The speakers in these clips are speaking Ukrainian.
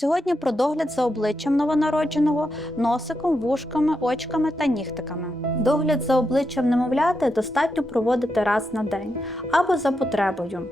Сьогодні про догляд за обличчям новонародженого, носиком, вушками, очками та нігтиками. Догляд за обличчям немовляти достатньо проводити раз на день або за потребою.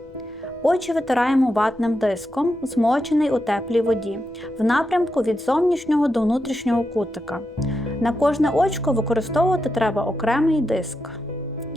Очі витираємо ватним диском, змочений у теплій воді, в напрямку від зовнішнього до внутрішнього кутика. На кожне очко використовувати треба окремий диск.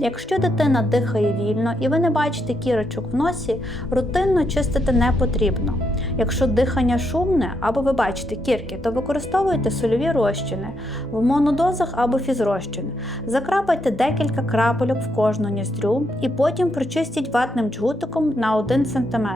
Якщо дитина дихає вільно і ви не бачите кірочок в носі, рутинно чистити не потрібно. Якщо дихання шумне або ви бачите кірки, то використовуйте сольові розчини в монодозах або фізрозчини. Закрапайте декілька крапельок в кожну ніздрю і потім прочистіть ватним джгутиком на 1 см.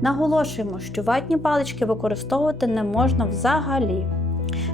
Наголошуємо, що ватні палички використовувати не можна взагалі.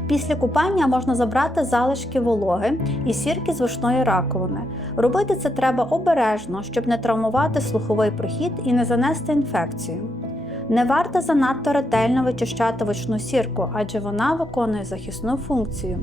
Після купання можна забрати залишки вологи і сірки з вушної раковини. Робити це треба обережно, щоб не травмувати слуховий прохід і не занести інфекцію. Не варто занадто ретельно вичищати вичну сірку, адже вона виконує захисну функцію.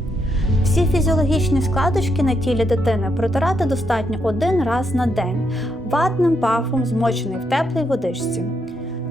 Всі фізіологічні складочки на тілі дитини протирати достатньо один раз на день ватним пафом, змочений в теплій водичці.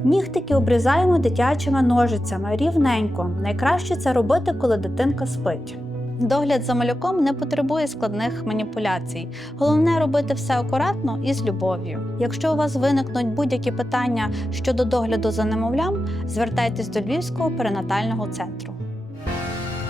Нігтики обрізаємо дитячими ножицями рівненько. Найкраще це робити, коли дитинка спить. Догляд за малюком не потребує складних маніпуляцій. Головне робити все акуратно і з любов'ю. Якщо у вас виникнуть будь-які питання щодо догляду за немовлям, звертайтесь до Львівського перинатального центру.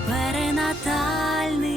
Перинатальний